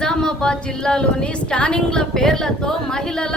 నిజామాబాద్ జిల్లాలోని స్కానింగ్ల పేర్లతో మహిళల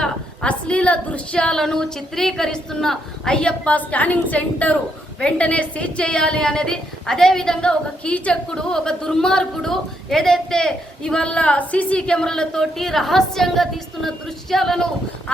అశ్లీల దృశ్యాలను చిత్రీకరిస్తున్న అయ్యప్ప స్కానింగ్ సెంటరు. వెంటనే సీజ్ చేయాలి అనేది. అదేవిధంగా ఒక కీచకుడు ఒక దుర్మార్గుడు ఏదైతే ఇవాళ సీసీ కెమెరాలతోటి రహస్యంగా తీస్తున్న దృశ్యాలను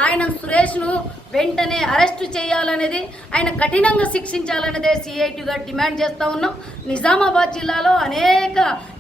ఆయన సురేష్ను వెంటనే అరెస్టు చేయాలనేది ఆయన కఠినంగా శిక్షించాలనేదే సిఐటిగా డిమాండ్ చేస్తూ ఉన్నాం. నిజామాబాద్ జిల్లాలో అనేక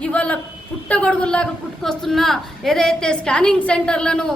ఇవాళ పుట్టగొడుగుల్లాగా పుట్టుకొస్తున్న ఏదైతే స్కానింగ్ సెంటర్లను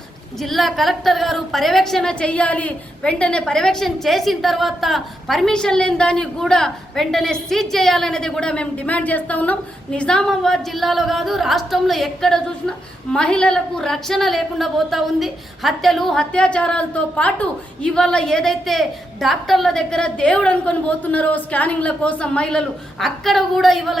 జిల్లా కలెక్టర్ గారు పర్యవేక్షణ చేయాలి వెంటనే పర్యవేక్షణ చేసిన తర్వాత పర్మిషన్ లేని దానికి కూడా వెంటనే సీజ్ చేయాలనేది కూడా మేము డిమాండ్ చేస్తూ ఉన్నాం. నిజామాబాద్ జిల్లాలో కాదు రాష్ట్రంలో ఎక్కడ చూసినా మహిళలకు రక్షణ లేకుండా పోతా ఉంది. హత్యలు అత్యాచారాలతో పాటు ఇవాళ ఏదైతే డాక్టర్ల దగ్గర దేవుడు అనుకొని పోతున్నారో స్కానింగ్ల కోసం మహిళలు అక్కడ కూడా ఇవాళ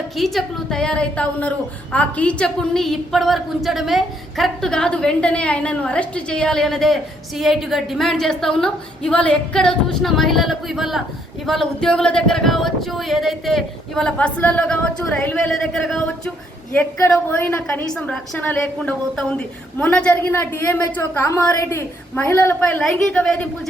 కీచకులు తయారైతా ఉన్నారు. ఆ కీచకుడిని ఇప్పటి వరకు ఉంచడమే కరెక్ట్ కాదు. వెంటనే ఆయనను అరెస్ట్ చేయాలి అనేదే సిఐటిగా డిమాండ్ చేస్తూ ఉన్నాం. ఇవాళ ఎక్కడ చూసిన మహిళలకు ఇవాళ ఇవాళ ఉద్యోగుల దగ్గర కావచ్చు ఏదైతే ఇవాళ బస్సులలో కావచ్చు రైల్వేల దగ్గర కావచ్చు ఎక్కడ పోయినా కనీసం రక్షణ లేకుండా పోతా ఉంది. మొన్న జరిగిన డిఎంహెచ్ఓ కామారెడ్డి మహిళలపై లైంగిక వేధింపులు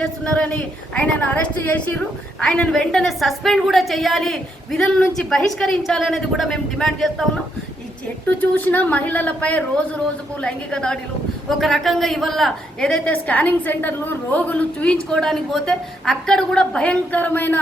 చేస్తున్నారని ఆయనను అరెస్ట్ అరెస్ట్ చేసిర్రు. ఆయనను వెంటనే సస్పెండ్ కూడా చేయాలి. విధుల నుంచి బహిష్కరించాలనేది కూడా మేము డిమాండ్ చేస్తూ ఉన్నాం. ఈ చెట్టు చూసినా మహిళలపై రోజు రోజుకు లైంగిక దాడులు. ఒక రకంగా ఇవల్ల ఏదైతే స్కానింగ్ సెంటర్లు రోగులు చూయించుకోవడానికి పోతే అక్కడ కూడా భయంకరమైన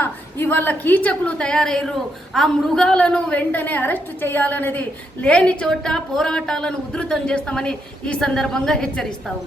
ఇవాళ కీచకులు తయారయ్యారు ఆ మృగాలను వెంటనే అరెస్ట్ చేయాలనేది లేని చోట పోరాటాలను ఉధృతం చేస్తామని ఈ సందర్భంగా హెచ్చరిస్తా ఉన్నాం.